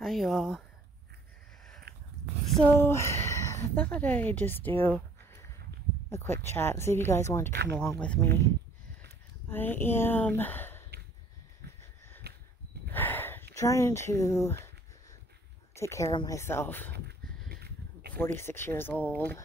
Hi, you all. So, I thought I'd just do a quick chat, see if you guys wanted to come along with me. I am trying to take care of myself. I'm 46 years old.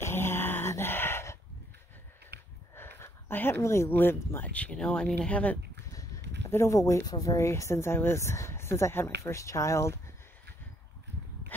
And I haven't really lived much, you know. I mean, I haven't been overweight for very since I was since I had my first child.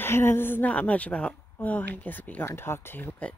And this is not much about well, I guess it'd be yarn talk too, but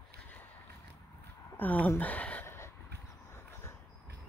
um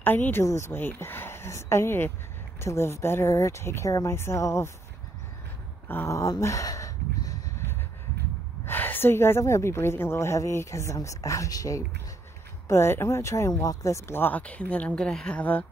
I need to lose weight. I need to live better, take care of myself. Um so you guys, I'm to be breathing a little heavy because I'm out of shape. But I'm to try and walk this block and then I'm to have a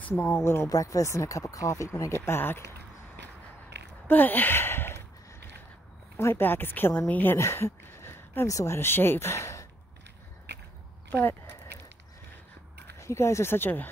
small little breakfast and a cup of coffee when I get back. But my back is killing me and I'm so out of shape. But you guys are such a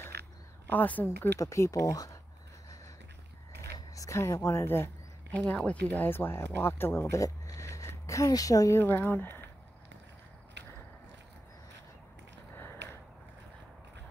awesome group of people. Just kind of wanted to hang out with you guys while I walked a little bit. Kind of show you around.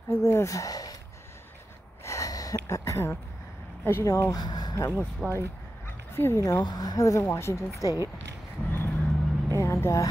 I live as you know, most probably a few of you know, I live in Washington State, and uh,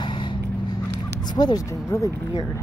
this weather's been really weird.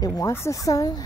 It wants the sun,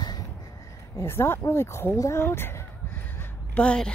and it's not really cold out, but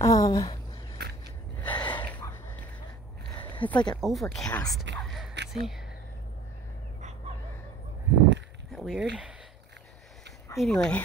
um, it's like an overcast. See? that weird? Anyway,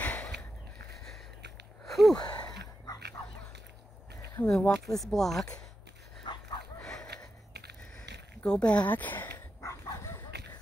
whew. I'm gonna walk this block, go back,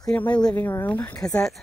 clean up my living room because that's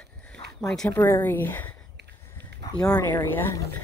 my temporary yarn area and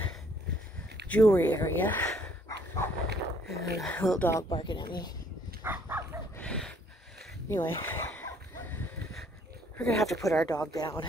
jewelry area. And a little dog barking at me. Anyway, we're gonna have to put our dog down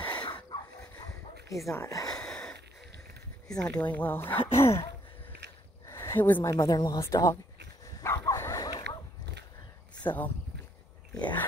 he's not he's not doing well. it was my mother-in-law's dog. So, yeah.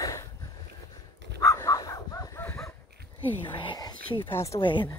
Anyway, she passed away in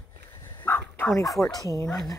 2014 and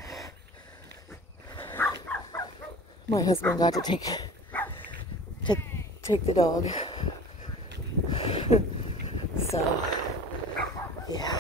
my husband got to take take take the dog. so, yeah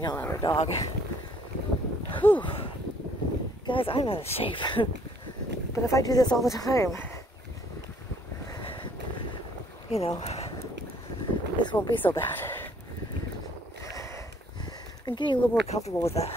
yelling at our dog. Whew. Guys, I'm out of shape. but if I do this all the time, you know, this won't be so bad. I'm getting a little more comfortable with the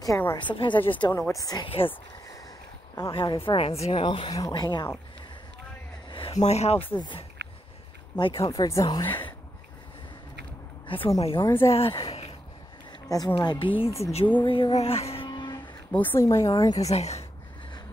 camera. Sometimes I just don't know what to say because I don't have any friends, you know, I don't hang out. My house is my comfort zone. That's where my yarn's at. That's where my beads and jewelry are at. Mostly my yarn because I,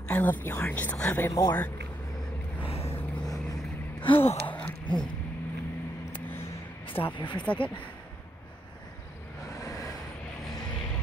I love yarn just a little bit more. Oh. Stop here for a second.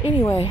Anyway,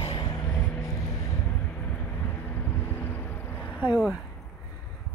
I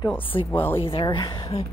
don't sleep well either. I,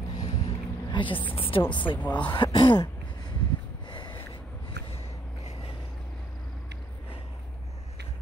I just don't sleep well.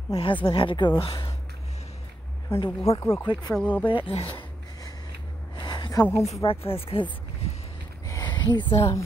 my husband had to go run to work real quick for a little bit and come home for breakfast because he's um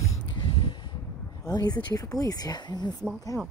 well he's the chief of police yeah, in a small town.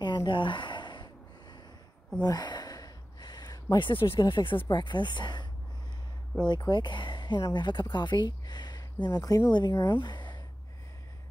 And uh I'm a my sister's gonna fix us breakfast really quick and I'm gonna have a cup of coffee and then I'm gonna clean the living room.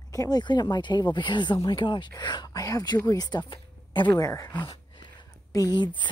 I can't really clean up my table because oh my gosh I have jewelry stuff everywhere beads,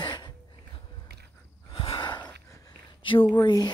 jewelry,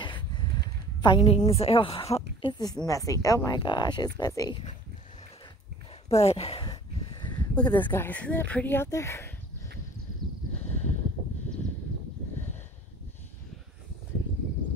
findings. Oh, it's just messy. Oh my gosh, it's messy. But look at this, guys. Isn't that pretty out there?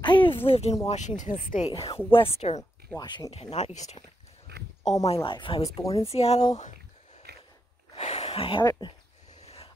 I have lived in Washington State, Western Washington, not Eastern, all my life. I was born in Seattle. I haven't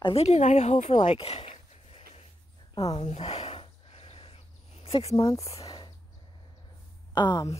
I lived in Idaho for like um, six months. Um,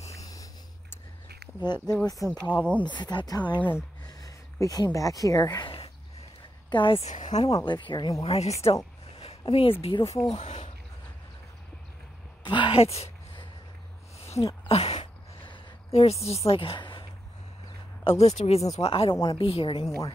but there was some problems at that time, and we came back here. Guys, I don't want to live here anymore. I just don't. I mean, it's beautiful, but uh, there's just like a list of reasons why I don't want to be here anymore.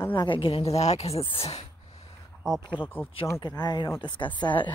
I'm not going to get into that because it's all political junk and I don't discuss that.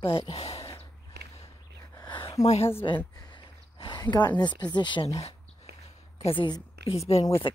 But my husband got in this position because he's he's been with the,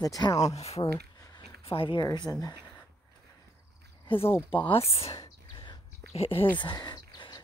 the town for five years and his old boss his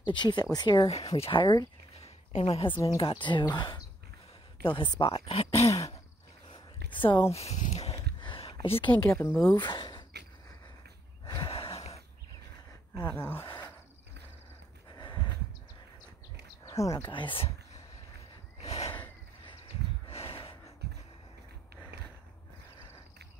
the chief that was here retired and my husband got to fill his spot so I just can't get up and move. I don't know. I don't know guys.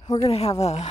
We're gonna have a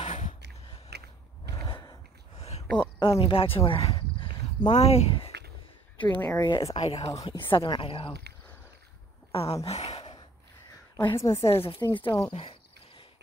well let me back to where my dream area is Idaho, southern Idaho. Um, my husband says if things don't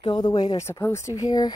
go the way they're supposed to here,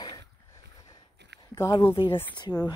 God will lead us to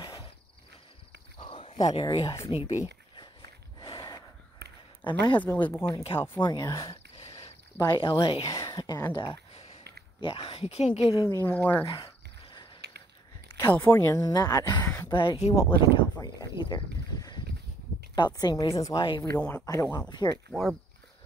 that area if need be. And my husband was born in California by LA. And uh, yeah, you can't get any more Californian than that. But he won't live in California either. About the same reasons why we don't want I don't want to live here anymore.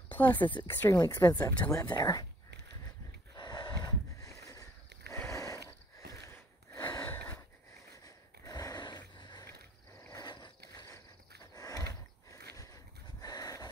Plus it's extremely expensive to live there.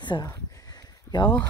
So, y'all,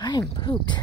I am pooped.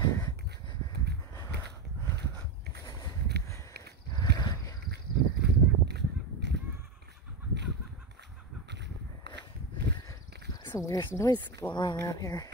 Some weird noise going on around here.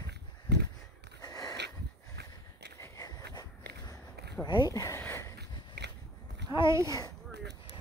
Right? Hi.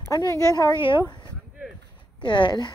I'm doing good. How are you? I'm good. Good.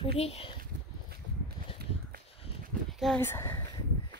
Pretty? Guys,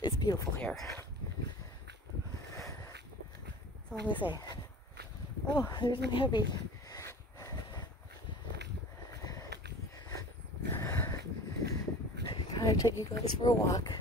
it's beautiful here. That's all I'm gonna say. Oh, there's my hubby. Gotta take you guys for a walk.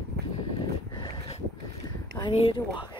I needed to walk.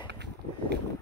You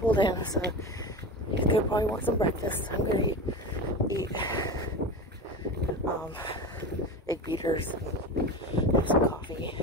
pulled in, so you could probably want some breakfast. I'm gonna eat um, egg beaters and have some coffee.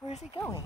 Where is he going?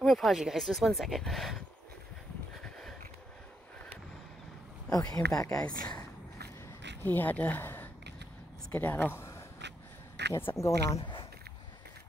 I'm gonna pause you guys just one second. Okay, I'm back, guys. He had to skedaddle. He had something going on.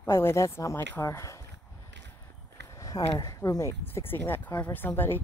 By the way, that's not my car. Our roommate's fixing that car for somebody.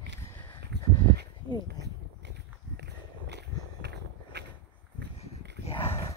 Yeah.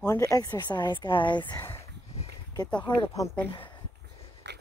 Wanted to exercise, guys. Get the heart a pumping.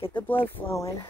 Get the blood flowing.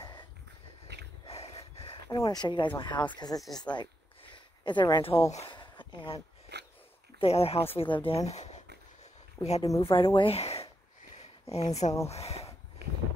I don't want to show you guys my house because it's just like, it's a rental. And the other house we lived in, we had to move right away. And so,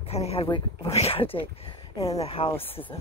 kind of had we, what we got to take. And the house is a,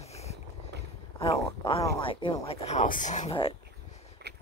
I don't, I don't like, even like the house, but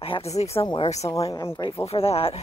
I have to sleep somewhere, so I'm, I'm grateful for that.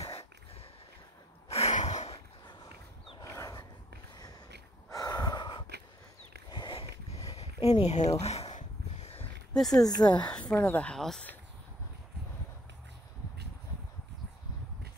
Anywho, this is the front of the house.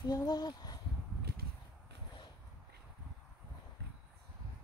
See all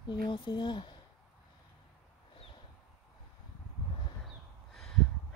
that? You all see that?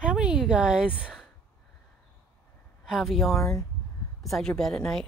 How many of you guys have yarn beside your bed at night?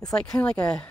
It's like kind of like a,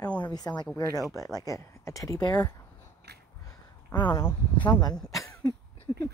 I don't want to be sound like a weirdo, but like a, a teddy bear. I don't know, something.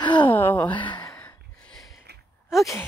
oh. Okay.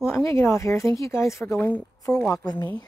Well, I'm going to get off here. Thank you guys for going for a walk with me.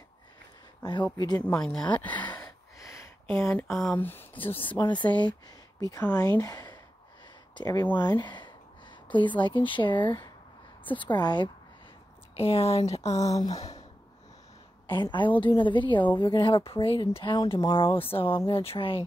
I hope you didn't mind that. And um, just want to say be kind to everyone. Please like and share, subscribe, and um, and I will do another video. We're to have a parade in town tomorrow, so I'm to try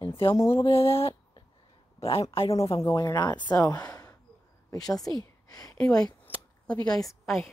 and film a little bit of that. But I, I don't know if I'm going or not, so we shall see. Anyway, love you guys. Bye.